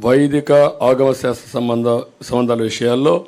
వైదిక ఆగమ శాస్త్ర సంబంధ సంబంధాల విషయాల్లో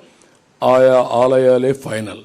ఆయా ఆలయాలే ఫైనల్.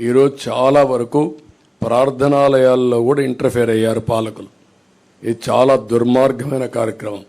ఈరోజు చాలా వరకు ప్రార్థనాలయాల్లో కూడా ఇంటర్ఫేర్ అయ్యారు పాలకులు. ఇది చాలా దుర్మార్గమైన కార్యక్రమం.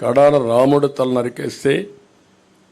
కడాల రాముడు తల నరికేస్తే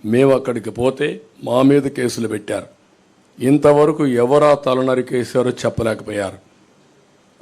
మేము అక్కడికి పోతే మా మీద కేసులు పెట్టారు. ఇంతవరకు ఎవరా తల నరికేశారో చెప్పలేకపోయారు.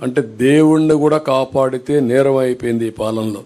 అంటే దేవుణ్ణి కూడా కాపాడితే నేరం అయిపోయింది ఈ పాలనలో.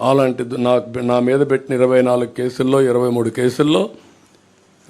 అలాంటి నాకు నా మీద పెట్టిన ఇరవై నాలుగు కేసుల్లో ఇరవై మూడు కేసుల్లో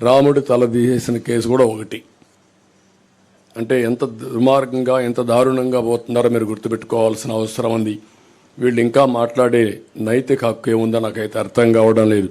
రాముడు తల తీసేసిన కేసు కూడా ఒకటి. అంటే ఎంత దుర్మార్గంగా ఎంత దారుణంగా పోతున్నారో మీరు గుర్తుపెట్టుకోవాల్సిన అవసరం ఉంది. వీళ్ళు ఇంకా మాట్లాడే నైతిక హక్కు ఏముందో నాకైతే అర్థం కావడం లేదు.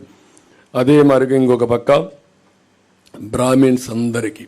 అదే మరి ఇంకొక పక్క బ్రాహ్మిన్స్ అందరికీ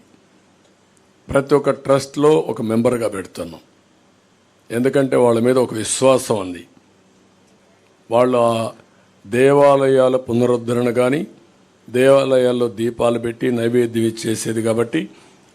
ప్రతి ఒక్క ట్రస్ట్లో ఒక మెంబర్గా పెడుతున్నాం. ఎందుకంటే వాళ్ళ మీద ఒక విశ్వాసం ఉంది. వాళ్ళు ఆ దేవాలయాల పునరుద్ధరణ కానీ దేవాలయాల్లో దీపాలు పెట్టి నైవేద్యం ఇచ్చేసేది కాబట్టి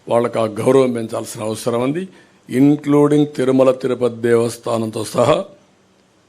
వాళ్ళకు ఆ గౌరవం పెంచాల్సిన అవసరం ఉంది. ఇన్క్లూడింగ్ తిరుమల తిరుపతి దేవస్థానంతో సహా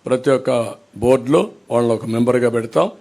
ప్రతి ఒక్క బోర్డులో వాళ్ళని ఒక మెంబర్గా పెడతాం.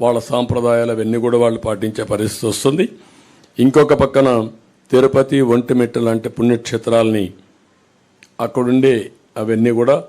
వాళ్ళ సాంప్రదాయాలు అవన్నీ కూడా వాళ్ళు పాటించే పరిస్థితి వస్తుంది. ఇంకొక పక్కన తిరుపతి ఒంటిమిట్ట లాంటి పుణ్యక్షేత్రాలని అక్కడుండే అవన్నీ కూడా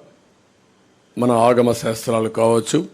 మన ఆగమ శాస్త్రాలు కావచ్చు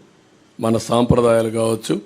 మన సాంప్రదాయాలు కావచ్చు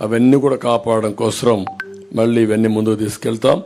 అవన్నీ కూడా కాపాడడం కోసం మళ్ళీ ఇవన్నీ ముందుకు తీసుకెళ్తాం.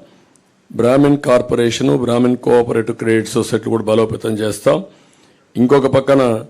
Brahmin corporation Brahmin cooperative credit society కూడా బలోపేతం చేస్తాం. ఇంకొక పక్కన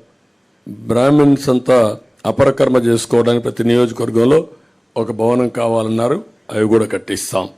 బ్రాహ్మిన్స్ అంతా అపరకర్మ చేసుకోవడానికి ప్రతి నియోజకవర్గంలో ఒక భవనం కావాలన్నారు అవి కూడా కట్టిస్తాం.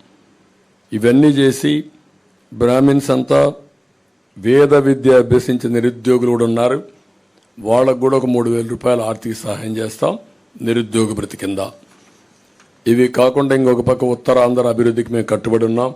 ఇవన్నీ చేసి బ్రాహ్మిన్స్ అంతా వేద విద్య అభ్యసించిన నిరుద్యోగులు కూడా ఉన్నారు. వాళ్ళకు కూడా ఒక మూడు వేల రూపాయలు ఆర్థిక సహాయం చేస్తాం. నిరుద్యోగ భృతి కింద. ఇవి కాకుండా ఇంకొక పక్క ఉత్తరాంధ్ర అభివృద్ధికి మేము కట్టుబడి ఉన్నాం.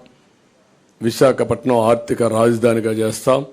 విశాఖపట్నం ఆర్థిక రాజధానిగా చేస్తాం.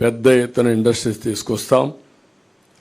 పెద్ద ఎత్తున ఇండస్ట్రీస్ తీసుకొస్తాం.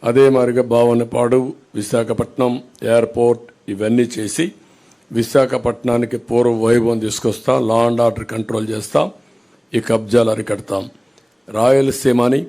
అదే మాదిరిగా భావనపాడు విశాఖపట్నం ఎయిర్పోర్ట్ ఇవన్నీ చేసి విశాఖపట్నానికి పూర్వ వైభవం తీసుకొస్తాం. లా అండ్ ఆర్డర్ కంట్రోల్ చేస్తాం. ఈ కబ్జాలు అరికడతాం. రాయలసీమని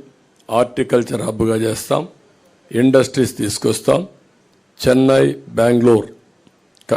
హార్టికల్చర్ హబ్గా చేస్తాం ఇండస్ట్రీస్ తీసుకొస్తాం. చెన్నై బెంగళూరు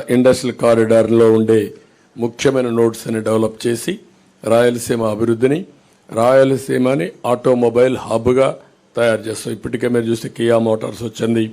ఇండస్ట్రియల్ కారిడార్లో ఉండే ముఖ్యమైన నోట్స్ని డెవలప్ చేసి రాయలసీమ అభివృద్ధిని రాయలసీమని ఆటోమొబైల్ హబ్గా తయారు చేస్తాం. ఇప్పటికే మీరు చూస్తే కియా మోటార్స్ వచ్చింది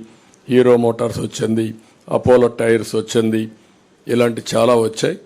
హీరో మోటార్స్ వచ్చింది అపోలో టైర్స్ వచ్చింది ఇలాంటి చాలా వచ్చాయి.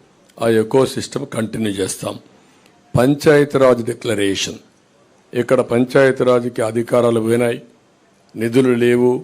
ఆ ఎకో సిస్టమ్ కంటిన్యూ చేస్తాం. పంచాయతీరాజ్ డిక్లరేషన్. ఇక్కడ పంచాయతీరాజ్కి అధికారాలు పోయినాయి. నిధులు లేవు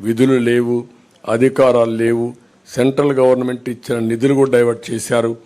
విధులు లేవు అధికారాలు లేవు. సెంట్రల్ గవర్నమెంట్ ఇచ్చిన నిధులు కూడా డైవర్ట్ చేశారు.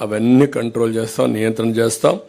అవన్నీ కంట్రోల్ చేస్తాం నియంత్రణ చేస్తాం.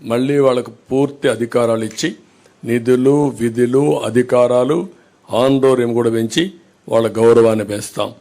మళ్ళీ వాళ్ళకు పూర్తి అధికారాలు ఇచ్చి నిధులు విధులు అధికారాలు ఆందోర్యం కూడా పెంచి వాళ్ళ గౌరవాన్ని పెంచుతాం.